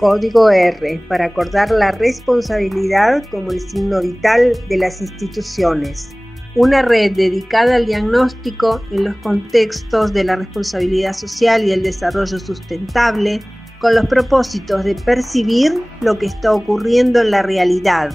código R para acordar la responsabilidad como el signo vital de las instituciones. Una red dedicada al diagnóstico en los contextos de la responsabilidad social y el desarrollo sustentable, con los propósitos de percibir lo que está ocurriendo en la realidad,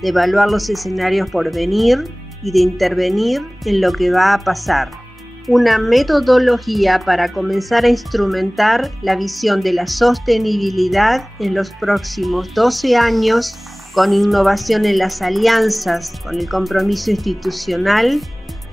de evaluar los escenarios por venir y de intervenir en lo que va a pasar. Una metodología para comenzar a instrumentar la visión de la sostenibilidad en los próximos 12 años con innovación en las alianzas, con el compromiso institucional,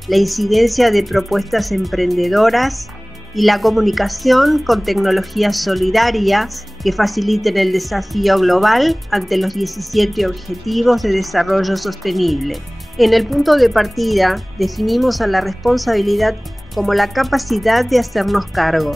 la incidencia de propuestas emprendedoras y la comunicación con tecnologías solidarias que faciliten el desafío global ante los 17 Objetivos de Desarrollo Sostenible. En el punto de partida definimos a la responsabilidad como la capacidad de hacernos cargo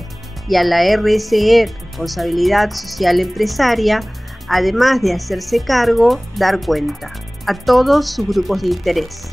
y a la RSE, responsabilidad social empresaria, además de hacerse cargo, dar cuenta a todos sus grupos de interés.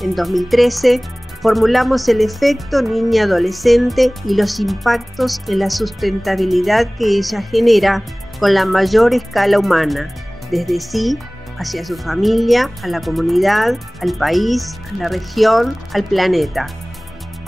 En 2013 formulamos el efecto niña-adolescente y los impactos en la sustentabilidad que ella genera con la mayor escala humana, desde sí hacia su familia, a la comunidad, al país, a la región, al planeta.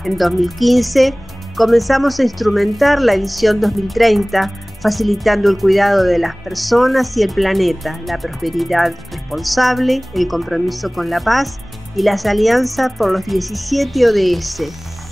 En 2015 comenzamos a instrumentar la visión 2030, facilitando el cuidado de las personas y el planeta, la prosperidad responsable, el compromiso con la paz y las alianzas por los 17 ODS,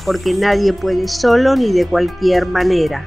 porque nadie puede solo ni de cualquier manera.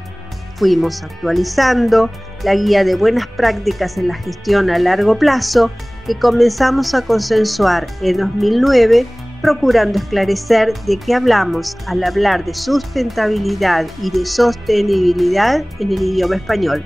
Fuimos actualizando la guía de buenas prácticas en la gestión a largo plazo que comenzamos a consensuar en 2009 procurando esclarecer de qué hablamos al hablar de sustentabilidad y de sostenibilidad en el idioma español.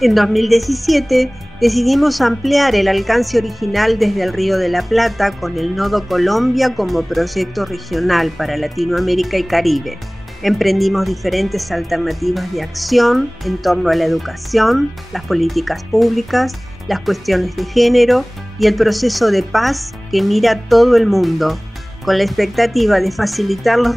En 2017 decidimos ampliar el alcance original desde el Río de la Plata con el Nodo Colombia como proyecto regional para Latinoamérica y Caribe. Emprendimos diferentes alternativas de acción en torno a la educación, las políticas públicas, las cuestiones de género y el proceso de paz que mira todo el mundo, con la expectativa de facilitar los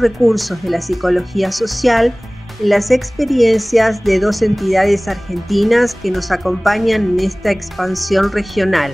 recursos de la psicología social las experiencias de dos entidades argentinas que nos acompañan en esta expansión regional.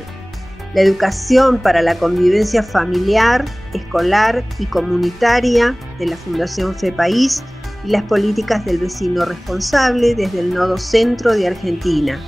La educación para la convivencia familiar, escolar y comunitaria de la Fundación FEPAIS y las políticas del vecino responsable desde el nodo centro de Argentina.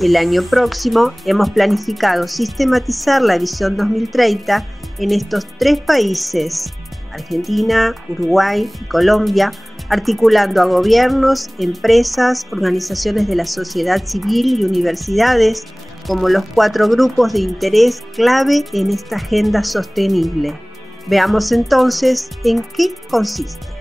El año próximo hemos planificado sistematizar la visión 2030 en estos tres países, Argentina, Uruguay y Colombia, articulando a gobiernos, empresas, organizaciones de la sociedad civil y universidades como los cuatro grupos de interés clave en esta agenda sostenible. Veamos entonces en qué consiste.